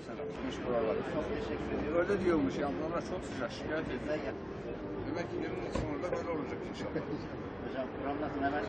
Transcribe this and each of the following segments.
Aleykümselam. Hoş buraları. Çok teşekkür ediyorum. Öyle diyormuş ya. Buralar çok sıcak. Şikayet ediyor. Demek ki yarın sonra da böyle olacak inşallah. Hocam programdan hemen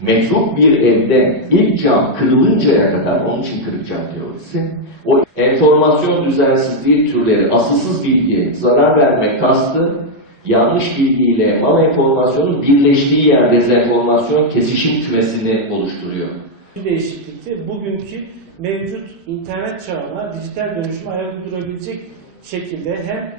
Metruk bir evde ilk cam kırılıncaya kadar, onun için kırık cam teorisi, o enformasyon düzensizliği türleri, asılsız bilgi, zarar verme kastı, yanlış bilgiyle mal enformasyonun birleştiği yer dezenformasyon kesişim kümesini oluşturuyor. Bir değişiklikte bugünkü mevcut internet çağına dijital dönüşüme ayak uydurabilecek şekilde hem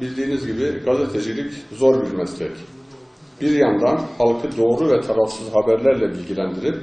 Bildiğiniz gibi gazetecilik zor bir meslek. Bir yandan halkı doğru ve tarafsız haberlerle bilgilendirip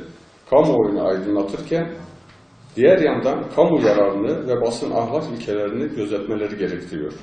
kamuoyunu aydınlatırken diğer yandan kamu yararını ve basın ahlak ilkelerini gözetmeleri gerektiriyor.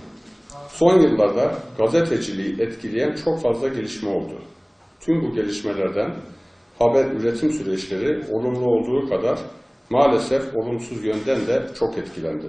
Son yıllarda gazeteciliği etkileyen çok fazla gelişme oldu. Tüm bu gelişmelerden haber üretim süreçleri olumlu olduğu kadar maalesef olumsuz yönden de çok etkilendi.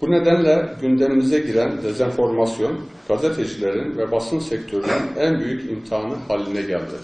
Bu nedenle gündemimize giren dezenformasyon, gazetecilerin ve basın sektörünün en büyük imtihanı haline geldi.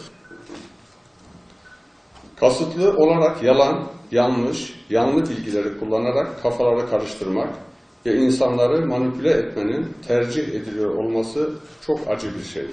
Kasıtlı olarak yalan, yanlış, yanlı bilgileri kullanarak kafaları karıştırmak ve insanları manipüle etmenin tercih ediliyor olması çok acı bir şey.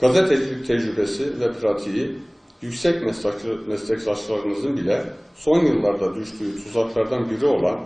Gazetecilik tecrübesi ve pratiği yüksek meslektaş- meslektaşlarınızın bile son yıllarda düştüğü tuzaklardan biri olan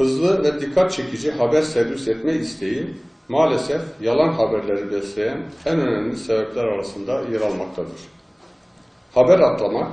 Hızlı ve dikkat çekici haber servis etme isteği maalesef yalan haberleri besleyen en önemli sebepler arasında yer almaktadır. Haber atlamak,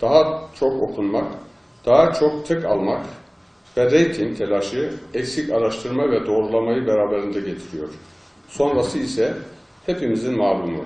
daha çok okunmak, daha çok tık almak ve reyting telaşı eksik araştırma ve doğrulamayı beraberinde getiriyor. Sonrası ise hepimizin malumu.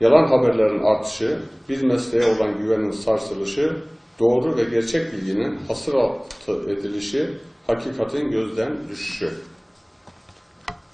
Yalan haberlerin artışı, bir mesleğe olan güvenin sarsılışı, doğru ve gerçek bilginin hasır altı edilişi, hakikatin gözden düşüşü.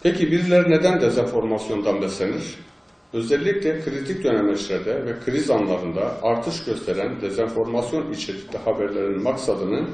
Peki birileri neden dezenformasyondan beslenir? Özellikle kritik dönemeçlerde ve kriz anlarında artış gösteren dezenformasyon içerikli haberlerin maksadının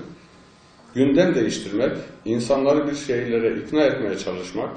gündem değiştirmek, insanları bir şeylere ikna etmeye çalışmak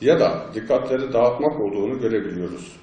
ya da dikkatleri dağıtmak olduğunu görebiliyoruz.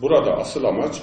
Burada asıl amaç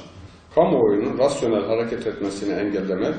kamuoyunun rasyonel hareket etmesini engellemek,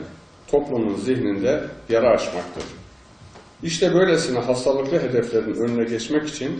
toplumun zihninde yara açmaktır. İşte böylesine hastalıklı hedeflerin önüne geçmek için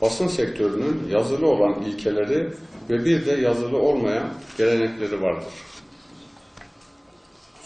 basın sektörünün yazılı olan ilkeleri ve bir de yazılı olmayan gelenekleri vardır.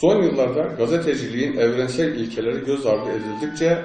Son yıllarda gazeteciliğin evrensel ilkeleri göz ardı edildikçe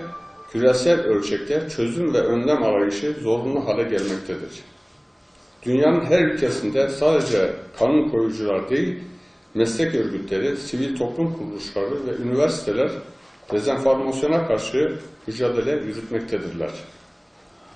küresel ölçekte çözüm ve önlem arayışı zorunlu hale gelmektedir. Dünyanın her ülkesinde sadece kanun koyucular değil, meslek örgütleri, sivil toplum kuruluşları ve üniversiteler dezenformasyona karşı mücadele yürütmektedirler.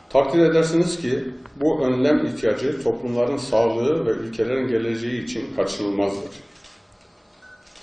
Takdir edersiniz ki bu önlem ihtiyacı toplumların sağlığı ve ülkelerin geleceği için kaçınılmazdır.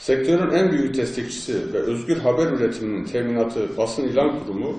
Sektörün en büyük destekçisi ve özgür haber üretiminin teminatı Basın İlan Kurumu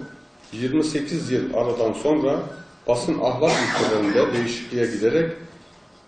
28 yıl aradan sonra basın ahlak ilkelerinde değişikliğe giderek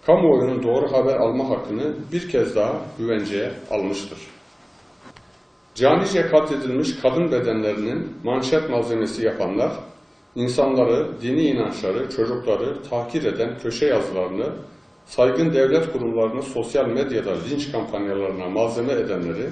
kamuoyunun doğru haber alma hakkını bir kez daha güvenceye almıştır. Canice katledilmiş kadın bedenlerinin manşet malzemesi yapanlar, insanları, dini inançları, çocukları tahkir eden köşe yazılarını, saygın devlet kurumlarını sosyal medyada linç kampanyalarına malzeme edenleri,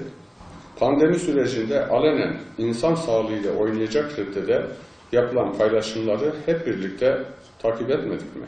pandemi sürecinde alenen insan sağlığıyla oynayacak reddede yapılan paylaşımları hep birlikte takip etmedik mi?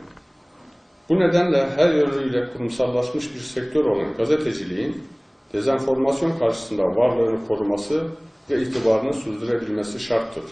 Bu nedenle her yönüyle kurumsallaşmış bir sektör olan gazeteciliğin dezenformasyon karşısında varlığını koruması ve itibarını sürdürebilmesi şarttır.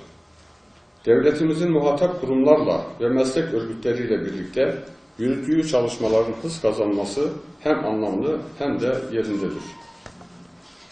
Devletimizin muhatap kurumlarla ve meslek örgütleriyle birlikte yürüttüğü çalışmaların hız kazanması hem anlamlı hem de yerindedir.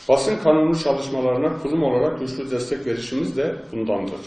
Basın kanunu çalışmalarına kurum olarak güçlü destek verişimiz de bundandır.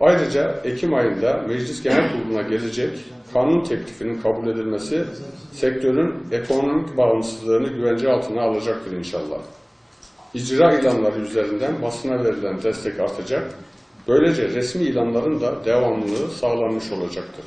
Ayrıca Ekim ayında Meclis Genel Kurulu'na gelecek kanun teklifinin kabul edilmesi sektörün ekonomik bağımsızlığını güvence altına alacaktır inşallah. İcra ilanları üzerinden basına verilen destek artacak, böylece resmi ilanların da devamlılığı sağlanmış olacaktır.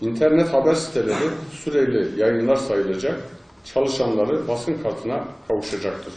İnternet haber siteleri süreli yayınlar sayılacak, çalışanları basın kartına kavuşacaktır.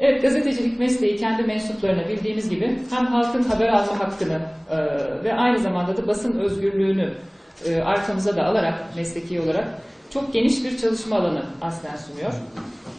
Evet, gazetecilik mesleği kendi mensuplarına bildiğimiz gibi hem halkın haber alma hakkını e, ve aynı zamanda da basın özgürlüğünü e, arkamıza da alarak mesleki olarak çok geniş bir çalışma alanı aslen sunuyor.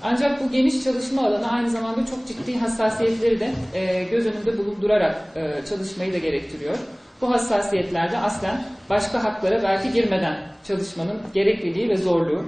Ancak bu geniş çalışma alanı aynı zamanda çok ciddi hassasiyetleri de e, göz önünde bulundurarak e, çalışmayı da gerektiriyor. Bu hassasiyetlerde aslen başka haklara belki girmeden çalışmanın gerekliliği ve zorluğu.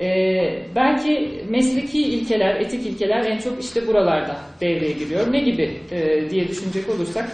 Ee, belki mesleki ilkeler, etik ilkeler en çok işte buralarda devreye giriyor. Ne gibi e, diye düşünecek olursak,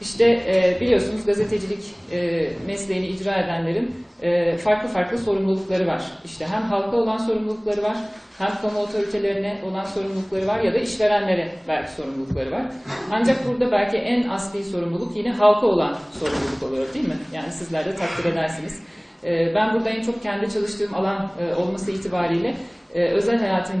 işte e, biliyorsunuz gazetecilik e, mesleğini icra edenlerin e, farklı farklı sorumlulukları var. İşte hem halka olan sorumlulukları var, hem kamu otoritelerine olan sorumlulukları var ya da işverenlere belki sorumlulukları var. Ancak burada belki en asli sorumluluk yine halka olan sorumluluk oluyor değil mi? Yani sizler de takdir edersiniz. Ee, Ben burada en çok kendi çalıştığım alan e, olması itibariyle e, özel hayatın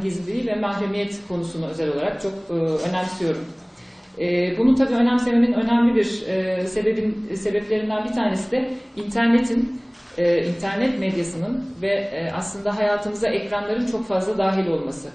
gizliliği ve mahremiyet konusunu özel olarak çok e, önemsiyorum. Bunu tabii önemsememin önemli bir sebebin sebeplerinden bir tanesi de internetin, e, internet medyasının ve e, aslında hayatımıza ekranların çok fazla dahil olması.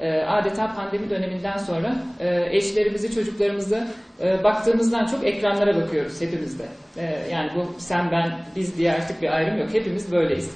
E, Adeta pandemi döneminden sonra e, eşlerimizi, çocuklarımızı e, baktığımızdan çok ekranlara bakıyoruz hepimiz de. E, Yani bu sen, ben, biz diye artık bir ayrım yok. Hepimiz böyleyiz.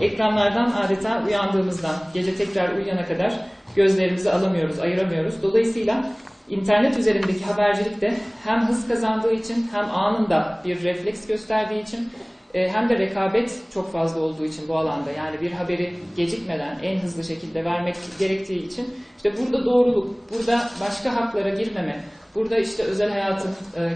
Ekranlardan adeta uyandığımızdan, gece tekrar uyuyana kadar gözlerimizi alamıyoruz, ayıramıyoruz. Dolayısıyla internet üzerindeki habercilik de hem hız kazandığı için hem anında bir refleks gösterdiği için hem de rekabet çok fazla olduğu için bu alanda yani bir haberi gecikmeden en hızlı şekilde vermek gerektiği için işte burada doğruluk, burada başka haklara girmeme, burada işte özel hayatın e,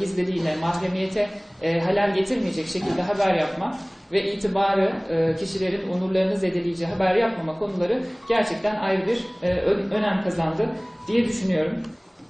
gizliliğine, mahremiyete e, halel getirmeyecek şekilde haber yapma ve itibarı e, kişilerin onurlarını zedeleyeceği haber yapmama konuları gerçekten ayrı bir e, önem kazandı diye düşünüyorum.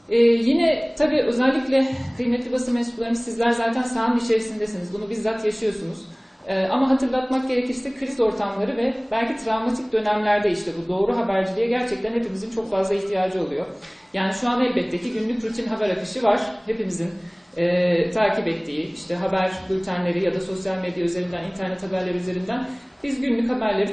Ee, yine tabii özellikle kıymetli basın mensuplarımız sizler zaten sahanın içerisindesiniz. Bunu bizzat yaşıyorsunuz. Ee, ama hatırlatmak gerekirse kriz ortamları ve belki travmatik dönemlerde işte bu doğru haberciliğe gerçekten hepimizin çok fazla ihtiyacı oluyor. Yani şu an elbette ki günlük rutin haber akışı var. Hepimizin e, takip ettiği işte haber bültenleri ya da sosyal medya üzerinden, internet haberleri üzerinden biz günlük haberleri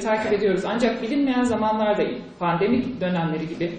takip ediyoruz. Ancak bilinmeyen zamanlarda pandemik dönemleri gibi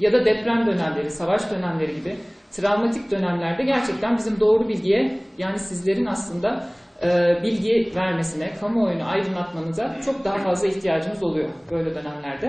ya da deprem dönemleri, savaş dönemleri gibi travmatik dönemlerde gerçekten bizim doğru bilgiye yani sizlerin aslında e, bilgi vermesine, kamuoyunu aydınlatmanıza çok daha fazla ihtiyacımız oluyor böyle dönemlerde.